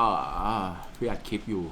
อ่าพี่อัดคลิปอยู่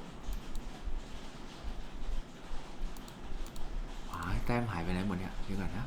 หาแต้มหายไปไหนหมดเนี่ยเดี๋ยวก่อนนะ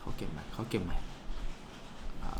เขาเก็บใหม่เขาเก็บใหม่อ่า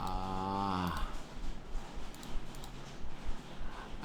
อ่า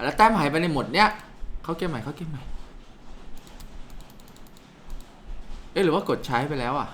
แล้วแต้มหายไปในหมดเนี่ยเขาเก็บใหม่เขาเก็บใหม่เอ๊ะหรือว่ากดใช้ไปแล้วอะ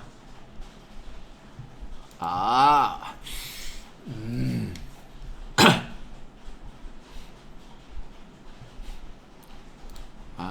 อ่าอืม อ่าอ่า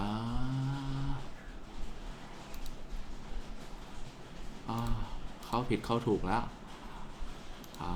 เขาผิดเขาถูกแล้วอ่า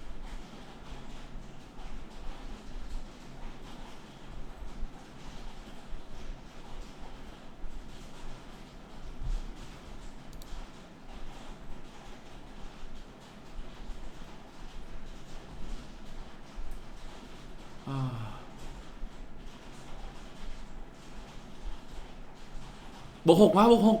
บวกหกมาบวกหก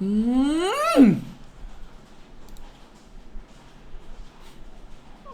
อืม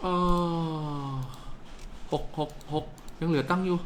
อ่าหกหกหกยังเหลือตั้งอยู่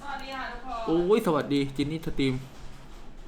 สวัสดีค่ะทุกคนโอ้ย สวัสดี จินนี่สตรีม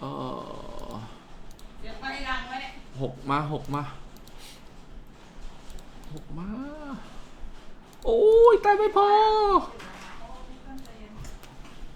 เออเดี๋ยวไปดังไว้เนี่ยหกมาหกมาหกมา โอ้ยตายไม่พอ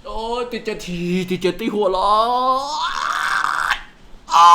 โอ้ยติดเจดทีติดเจตีหัวล้ออ้า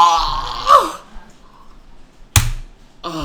อ่า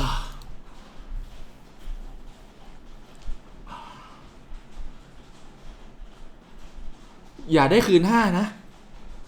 อย่าได้คืนห้านะ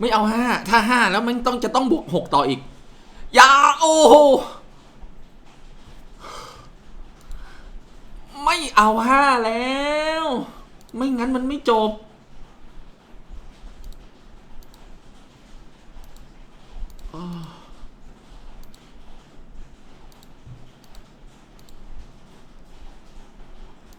ไม่เอาห้าถ้าห้าแล้วมันต้องจะต้องบวกหกต่ออีก อย่าโอ้โห ไม่เอาห้าแล้ว ไม่งั้นมันไม่จบ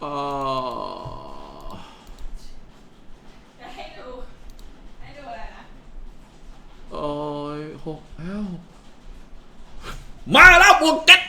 เออจะให้ดู ให้ดูอะไรนะโอ้ยหกแล้ว มาแล้วบวกเจ็ด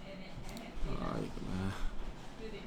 เนี่ยเนี่ยเนี่ยเนี่ย เอาอีกมา ดูดิ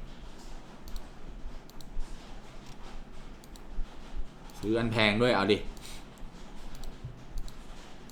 ซื้ออันแพงด้วยเอาดิ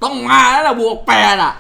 ต้องมาแล้วล่ะบวกแปดอะ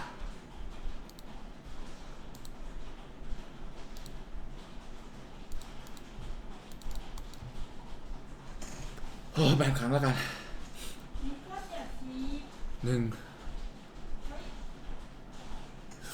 โอ้แบ่งครั้งแล้วกันหนึ่ง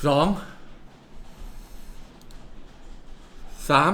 สองสาม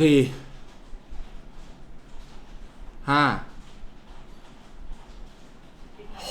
สี่ ห้า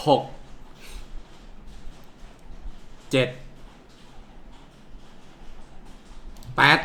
หกเจ็ดแปด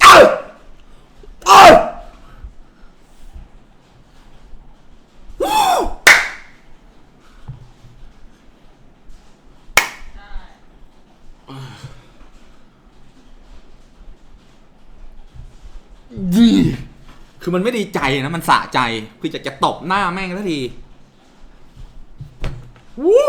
ใช่ ดีคือมันไม่ดีใจนะ มันสะใจคือจะจะตบหน้าแม่งสักทีวู้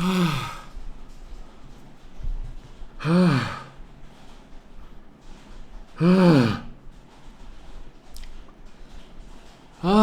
ฮ่าฮ่าฮ่าฮ่า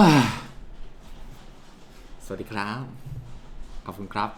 สวัสดีครับ ขอบคุณครับ